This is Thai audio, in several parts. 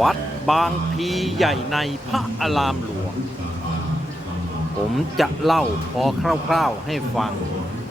วัดบางพีใหญ่ในพระอารามหลวง ผมจะเล่าพอคร่าวๆให้ฟัง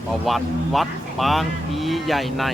ประวัติวัดบางพีใหญ่ใน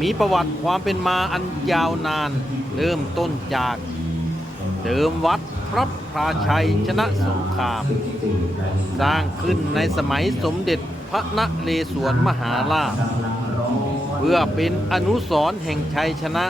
มีประวัติความเป็นมาอันยาวนานเริ่มต้นจาก เดิมวัดพระพราชัยชนะสงคราม สร้างขึ้นในสมัยสมเด็จพระนเรศวรมหาราช เพื่อเป็นอนุสรณ์แห่งชัยชนะ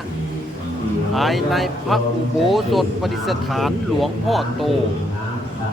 ภายในพระอุโบสถประดิษฐานหลวงพ่อโต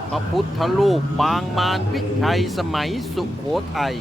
พระพุทธรูปปางมารวิชัยสมัยสุขโขทัย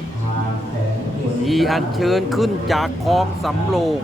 ที่อัญเชิญขึ้นจากคลองสำโรง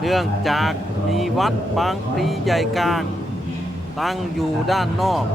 เนื่องจากมีวัดบางพลีใหญ่กลาง ตั้งอยู่ด้านนอก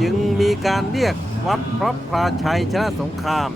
จึงมีการเรียกวัดพระพราชัยชนะสงคราม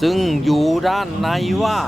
ซึ่งอยู่ด้านในว่า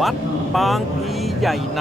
วัดบางพลีใหญ่ใน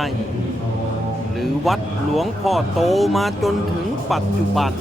รือวัดหลวงพ่อโตมาจนถึงปัจจุบัน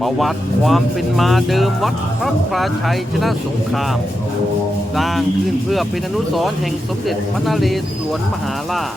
ประวัติความเป็นมาเดิมวัดพระพราชัยชนะสงครามสร้างขึ้นเพื่อเป็นอนุสรณ์แห่งสมเด็จพระนเรศวรมหาราช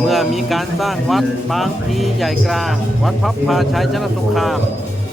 เมื่อมีการสร้างวัดบางพลีใหญ่กลาง วัดพระพราชัยชนะสงคราม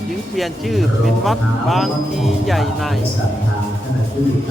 จึงเปลี่ยนชื่อเป็นวัดบางพลีใหญ่ใน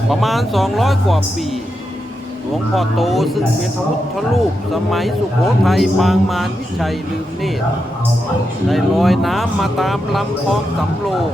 ประมาณ 200 กว่าปี วงพ่อโตซึ่งเป็นพุทธรูปสมัยสุโขทัยปางมารวิชัยลืมเนตรได้ลอยน้ำมาตามลำคลองสำโรง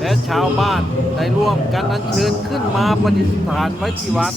และชาวบ้านได้ร่วมกันอัญเชิญขึ้นมาประดิษฐานไว้ที่วัด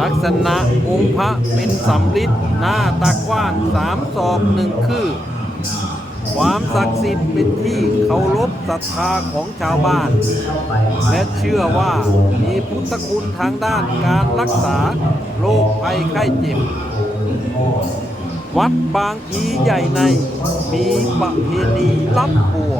ลักษณะองค์พระเป็นสำริดหน้าตากว้างสามศอกหนึ่งคือ ความศักดิ์สิทธิ์เป็นที่เคารพศรัทธาของชาวบ้าน และเชื่อว่ามีพุทธคุณทางด้านการรักษาโรคภัยไข้เจ็บ วัดบางพีใหญ่ใน มีประเพณีรับบัว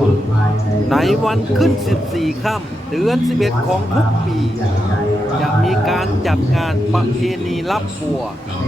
ในวันขึ้น 14 ค่ำเดือน 11 ของทุกปี จะมีการจัดงานประเพณีรับบัว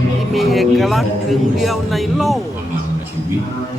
ที่มีเอกลักษณ์หนึ่งเดียวในโลก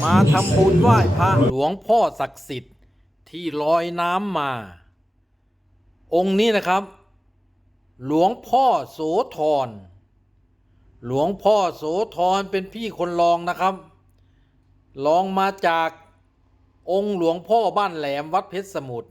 มาทำบุญไหว้พระหลวงพ่อศักดิ์สิทธิ์ที่ลอยน้ำมา องค์นี้นะครับ หลวงพ่อโสธรหลวงพ่อโสธรเป็นพี่คนรองนะครับรองมาจากองค์หลวงพ่อบ้านแหลมวัดเพชรสมุทร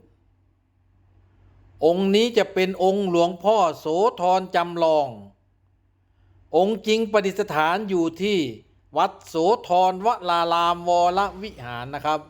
องค์นี้จะเป็นองค์หลวงพ่อโสธรจำลอง องค์จริงประดิษฐานอยู่ที่ วัดโสธรวลารามวรวิหารนะครับ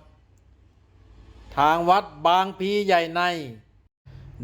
ทางวัดบางพีใหญ่ใน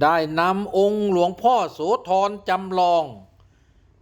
ได้นำองค์หลวงพ่อโสธรจำลอง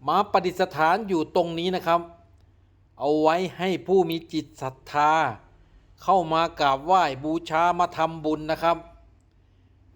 มาประดิษฐานอยู่ตรงนี้นะครับ เอาไว้ให้ผู้มีจิตศรัทธา เข้ามากราบไหว้บูชามาทำบุญนะครับ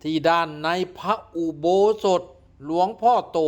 ที่ด้านในพระอุโบสถหลวงพ่อโต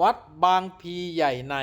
วัดบางพีใหญ่ใน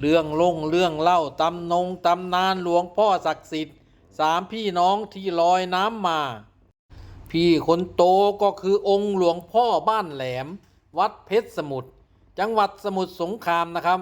เรื่องลงเรื่องเล่าตำนงตำนานหลวงพ่อศักดิ์สิทธิ์สามพี่น้องที่ลอยน้ำมา พี่คนโตก็คือองค์หลวงพ่อบ้านแหลม วัดเพชรสมุทรจังหวัดสมุทรสงครามนะครับ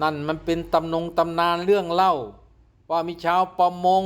นั่นมันเป็นตำนงตำนานเรื่องเล่า ว่ามีชาวประมง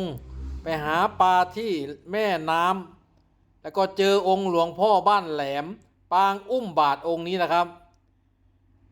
ไปหาปลาที่แม่น้ำแล้วก็เจอองค์หลวงพ่อบ้านแหลม ปางอุ้มบาทองค์นี้นะครับ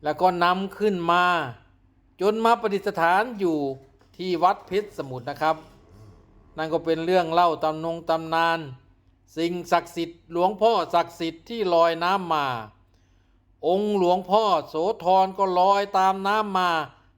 แล้วก็นำขึ้นมา จนมาประดิษฐานอยู่ที่วัดเพชรสมุทรนะครับ นั่นก็เป็นเรื่องเล่าตำนงตำนาน สิ่งศักดิ์สิทธิ์หลวงพ่อศักดิ์สิทธิ์ที่ลอยน้ำมา องค์หลวงพ่อโสธรก็ลอยตามน้ำมา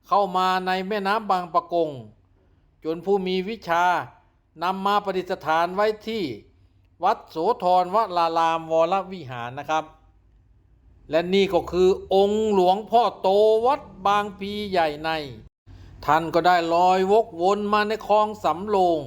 เข้ามาในแม่น้ำบางปะกง จนผู้มีวิชานำมาประดิษฐานไว้ที่ วัดโสธรวรารามวรวิหารนะครับ และนี่ก็คือองค์หลวงพ่อโตวัดบางพีใหญ่ใน ท่านก็ได้ลอยวกวนมาในคลองสำโรง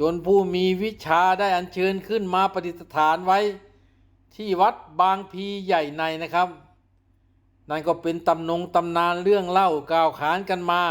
จนผู้มีวิชาได้อัญเชิญขึ้นมาประดิษฐานไว้ ที่วัดบางพีใหญ่ในนะครับ นั่นก็เป็นตำนงตำนานเรื่องเล่ากล่าวขานกันมา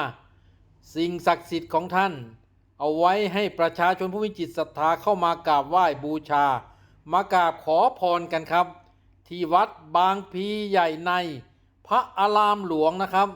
สิ่งศักดิ์สิทธิ์ของท่าน เอาไว้ให้ประชาชนผู้มีจิตศรัทธาเข้ามากราบไหว้บูชามากราบขอพรกันครับ ที่วัดบางพีใหญ่ใน พระอารามหลวงนะครับ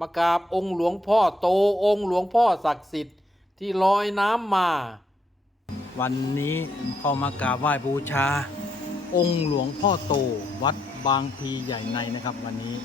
มากราบองค์หลวงพ่อโตองค์หลวงพ่อศักดิ์สิทธิ์ที่ลอยน้ำมา วันนี้เข้ามากราบไหว้บูชา องค์หลวงพ่อโตวัดบางพีใหญ่ในนะครับ วันนี้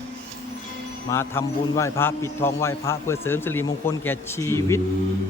มาทำบุญไหว้พระปิดทองไหว้พระเพื่อเสริมสิริมงคลแก่ชีวิต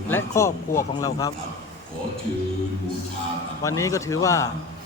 และครอบครัวของเราครับ วันนี้ก็ถือว่า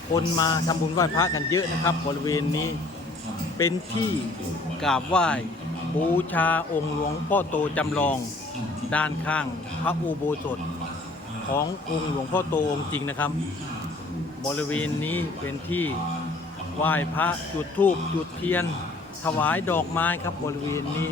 คนมาทำบุญไหว้พระกันเยอะนะครับ บริเวณนี้เป็นที่กราบไหว้บูชาองค์หลวงพ่อโตจำลอง ด้านข้างพระอุโบสถขององค์หลวงพ่อโตองค์จริงนะครับ บริเวณนี้เป็นที่ไหว้พระจุดธูปจุดเทียน ถวายดอกไม้ครับบริเวณนี้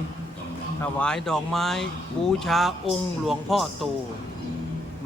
ถวายดอกไม้บูชาองค์หลวงพ่อโต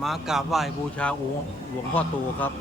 มากราบไหว้บูชาองค์หลวงพ่อโตครับ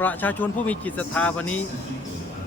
ประชาชนผู้มีจิตศรัทธาวันนี้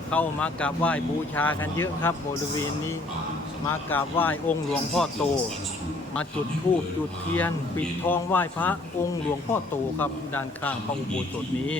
เข้ามากราบไหว้บูชากันเยอะครับ บริเวณนี้มากราบไหว้องค์หลวงพ่อโต มาจุดธูปจุดเทียน ปิดทองไหว้พระองค์หลวงพ่อโตครับ ด้านข้างพระอุโบสถนี้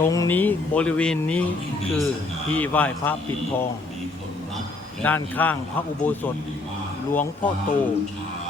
ตรงนี้บริเวณนี้คือที่ไหว้พระปิดทอง ด้านข้างพระอุโบสถหลวงพ่อโต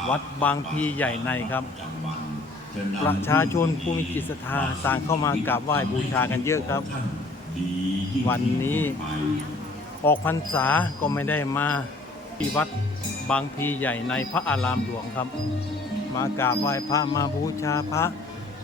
วัดบางพีใหญ่ในครับ ประชาชนผู้มีจิตศรัทธาต่างเข้ามากราบไหว้บูชากันเยอะครับ วันนี้ออกพรรษาก็ไม่ได้มาที่วัดบางพีใหญ่ในพระอารามหลวงครับ มากราบไหว้พระมาบูชาพระ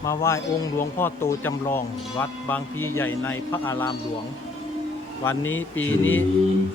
มาไหว้องค์หลวงพ่อโตจำลอง วัดบางพีใหญ่ในพระอารามหลวง วันนี้ปีนี้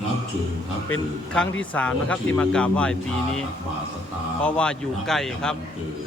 ครับเชิญครับเป็นครั้งที่สามนะครับที่มากราบไหว้ปีนี้ป่าสตาเพราะว่าอยู่ใกล้ครับ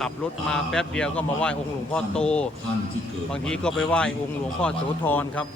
ขับรถมาแป๊บเดียวก็มาไหว้องค์หลวงพ่อโตท่านที่เกิดบางทีก็ไปไหว้องค์หลวงพ่อโสธรครับ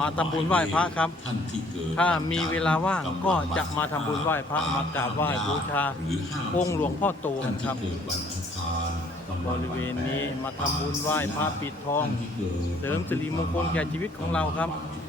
มาทำบุญไหว้พระครับท่านที่เกิดถ้ามีเวลาว่างก็จะมาทำบุญไหว้พระมากราบไหว้บูชาหรือห้าองค์หลวงพ่อโตท่ากันนคที่รับเกิดวันอังคารกำบลังริเวณนี้มาทำบุญไหว้พระปิดทองท่านที่เกิดเสริมสิริมงคลแก่ชีวิตของเราครับเจ็ดป่า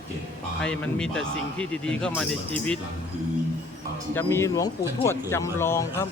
ให้มันมีแต่สิ่งที่ดีๆเข้ามาในชีวิตกลางคืนจะมีหลวงปู่ทวดจำลองครับ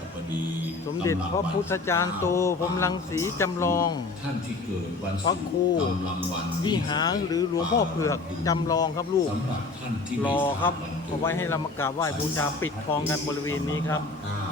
สมเด็จพระพุทธจารย์โตพรหมรังสีจำลองท่านที่เกิดวันพระครูกำลังวันวิหารหรือหลวงพ่อเผือกจำลองครับลูกสำหรับท่านที่รอครับไม่ทาเอาไว้ให้เรามากราบไหว้บูชาปิดทองกันบริเวณนี้ครับเก้า